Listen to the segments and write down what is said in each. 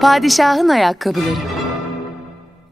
Padişahın ayakkabıları.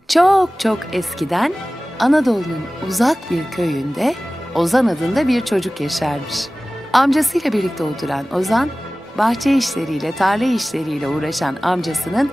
Çok çok eskiden Anadolu'nun uzak bir köyünde Ozan adında bir çocuk yaşarmış. Amcasıyla birlikte oturan Ozan, bahçe işleriyle, tarla işleriyle uğraşan amcasının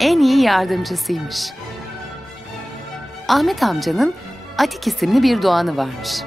en iyi yardımcısıymış. Ahmet amcanın Atik isimli bir doğanı varmış.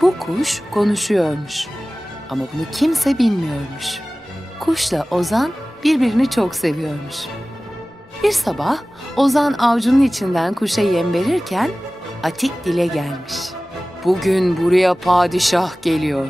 Bu kuş konuşuyormuş. Ama bunu kimse bilmiyormuş. Kuşla Ozan birbirini çok seviyormuş. Bir sabah Ozan avcunun içinden kuşa yem verirken Atik dile gelmiş. Bugün buraya padişah geliyor.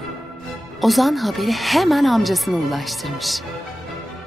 Ozan haberi hemen amcasına ulaştırmış.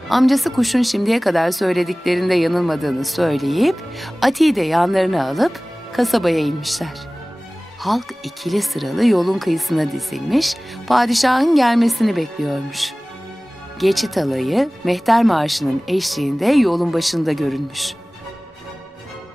Amcası kuşun şimdiye kadar söylediklerinde yanılmadığını söyleyip Atik'i de yanlarına alıp kasabaya inmişler. Halk ikili sıralı yolun kıyısına dizilmiş, padişahın gelmesini bekliyormuş. Geçit alayı Mehter Marşı'nın eşliğinde yolun başında görünmüş.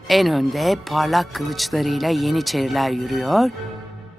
En önde parlak kılıçlarıyla yeniçeriler yürüyor,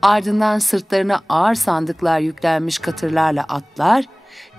ardından sırtlarına ağır sandıklar yüklenmiş katırlarla atlar,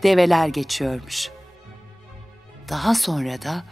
develer geçiyormuş. Daha sonra da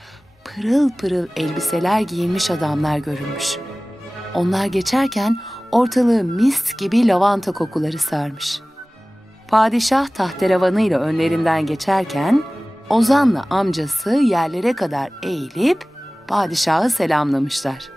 pırıl pırıl elbiseler giyinmiş adamlar görünmüş. Onlar geçerken ortalığı mis gibi lavanta kokuları sarmış. Padişah tahterevanıyla önlerinden geçerken Ozan'la amcası yerlere kadar eğilip padişahı selamlamışlar.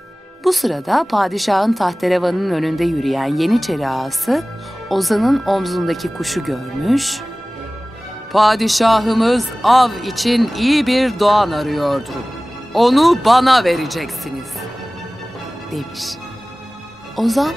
Bu sırada padişahın tahterevanının önünde yürüyen Yeniçeri ağası Ozan'ın omzundaki kuşu görmüş. Padişahımız av için iyi bir doğan arıyordu. Onu bana vereceksiniz, demiş. Ozan,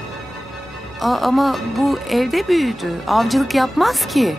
ama bu evde büyüdü, avcılık yapmaz ki,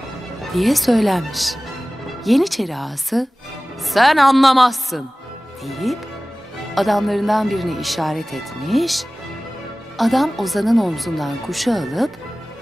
diye söylenmiş. Yeniçeri ağası, sen anlamazsın, deyip adamlarından birini işaret etmiş. Adam Ozan'ın omzundan kuşu alıp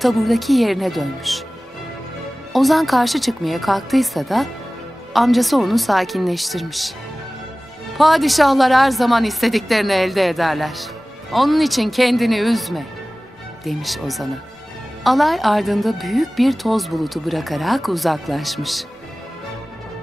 taburdaki yerine dönmüş. Ozan karşı çıkmaya kalktıysa da amcası onu sakinleştirmiş. Padişahlar her zaman istediklerini elde ederler. Onun için kendini üzme, demiş Ozan'a. Alay ardında büyük bir toz bulutu bırakarak uzaklaşmış.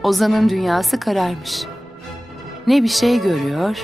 Ozan'ın dünyası kararmış. Ne bir şey görüyor,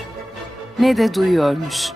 ne de duyuyormuş.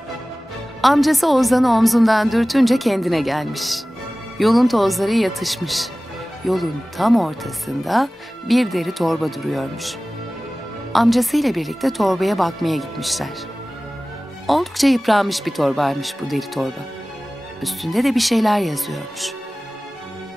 Amcası Ozan'ı omzundan dürtünce kendine gelmiş. Yolun tozları yatışmış. Yolun tam ortasında bir deri torba duruyormuş. Amcasıyla birlikte torbaya bakmaya gitmişler. Oldukça yıpranmış bir torbaymış bu deri torba. Üstünde de bir şeyler yazıyormuş.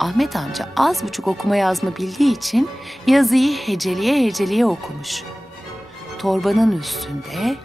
Ahmet amca az buçuk okuma yazma bildiği için yazıyı heceleye heceleye okumuş. Torbanın üstünde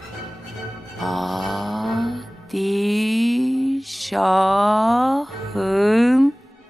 Padişahın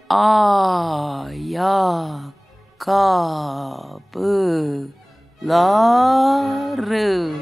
ayakkabıları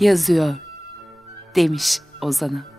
yazıyor demiş Ozan'a.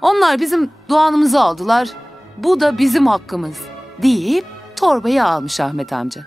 Onlar bizim doğanımızı aldılar. Bu da bizim hakkımız deyip torbayı almış Ahmet amca.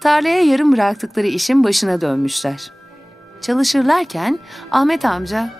Tarlaya yarım bıraktıkları işin başına dönmüşler. Çalışırlarken Ahmet amca,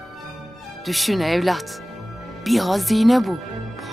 düşün evlat, bir hazine bu.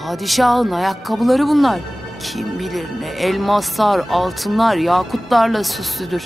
Padişahın ayakkabıları bunlar. Kim bilir ne elmaslar, altınlar, yakutlarla süslüdür.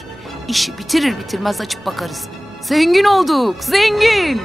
İşi bitirir bitirmez açıp bakarız. Zengin olduk, zengin!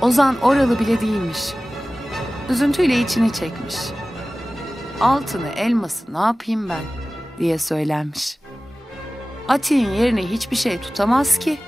Ozan oralı bile değilmiş. Üzüntüyle içini çekmiş. Altını, elması ne yapayım ben diye söylenmiş. Ati'nin yerine hiçbir şey tutamaz ki.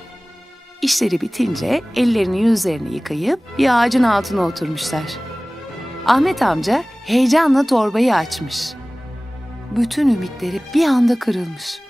İşleri bitince ellerini yüzlerini yıkayıp bir ağacın altına oturmuşlar. Ahmet amca heyecanla torbayı açmış. Bütün ümitleri bir anda kırılmış.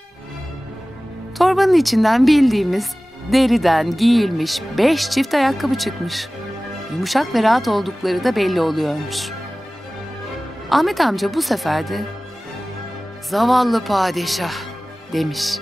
Torbanın içinden bildiğimiz deriden giyilmiş beş çift ayakkabı çıkmış. Yumuşak ve rahat oldukları da belli oluyormuş. Ahmet amca bu sefer de zavallı padişah demiş.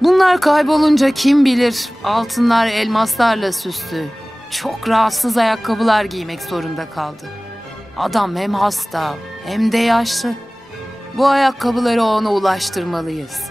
Bunlar kaybolunca kim bilir altınlar elmaslarla süslü. Çok rahatsız ayakkabılar giymek zorunda kaldı. Adam hem hasta hem de yaşlı. Bu ayakkabıları ona ulaştırmalıyız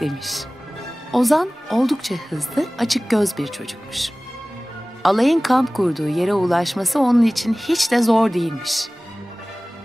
demiş. Ozan oldukça hızlı, açık göz bir çocukmuş. Alayın kamp kurduğu yere ulaşması onun için hiç de zor değilmiş.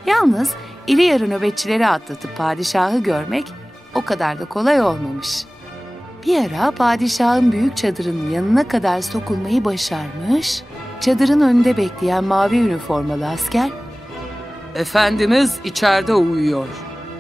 Yalnız iri yarı nöbetçileri atlatıp padişahı görmek o kadar da kolay olmamış. Bir ara padişahın büyük çadırının yanına kadar sokulmayı başarmış. Çadırın önünde bekleyen mavi üniformalı asker Efendimiz içeride uyuyor.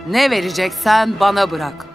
Ne vereceksen bana bırak.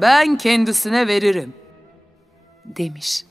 Ben kendisine veririm. Demiş.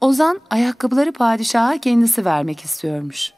Ozan ayakkabıları padişaha kendisi vermek istiyormuş.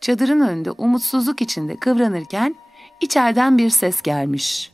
Çadırın önünde umutsuzluk içinde kıvranırken içeriden bir ses gelmiş.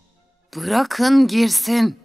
Bırakın girsin.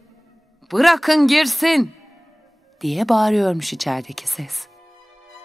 Bırakın girsin. Diye bağırıyormuş içerideki ses.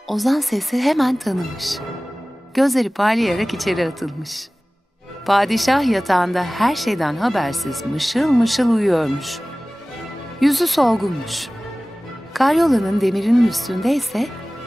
Ozan sesi hemen tanımış. Gözleri parlayarak içeri atılmış. Padişah yatağında her şeyden habersiz mışıl mışıl uyuyormuş. Yüzü solgunmuş. Karyolanın demirinin üstünde ise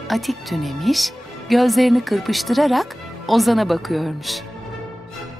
Atik tünemiş, gözlerini kırpıştırarak Ozan'a bakıyormuş.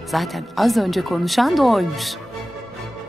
Zaten az önce konuşan da oymuş.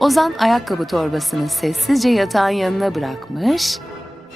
Ozan ayakkabı torbasını sessizce yatağın yanına bırakmış,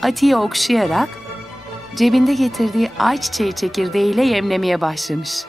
Ati'yi okşayarak cebinde getirdiği ayçiçeği çekirdeğiyle yemlemeye başlamış.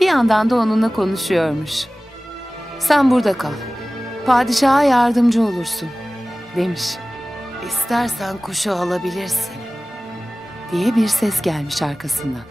Bir yandan da onunla konuşuyormuş. Sen burada kal. Padişaha yardımcı olursun, demiş. İstersen kuşu alabilirsin, diye bir ses gelmiş arkasından.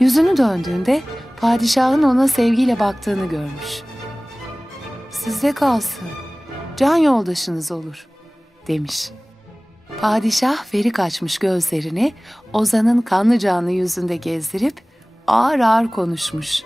Yüzünü döndüğünde padişahın ona sevgiyle baktığını görmüş. Sizde kalsın, can yoldaşınız olur, demiş. Padişah feri kaçmış gözlerini Ozan'ın kanlı canlı yüzünde gezdirip ağır ağır konuşmuş.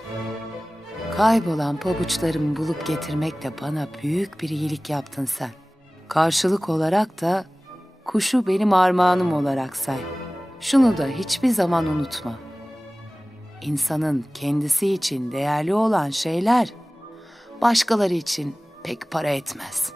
Kaybolan pabuçlarımı bulup getirmekle bana büyük bir iyilik yaptın sen. Karşılık olarak da kuşu benim armağanım olarak say. Şunu da hiçbir zaman unutma. İnsanın kendisi için değerli olan şeyler başkaları için pek para etmez.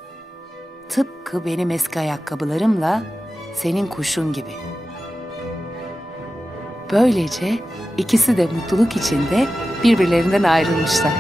Tıpkı benim eski ayakkabılarımla senin kuşun gibi. Böylece ikisi de mutluluk içinde birbirlerinden ayrılmışlar.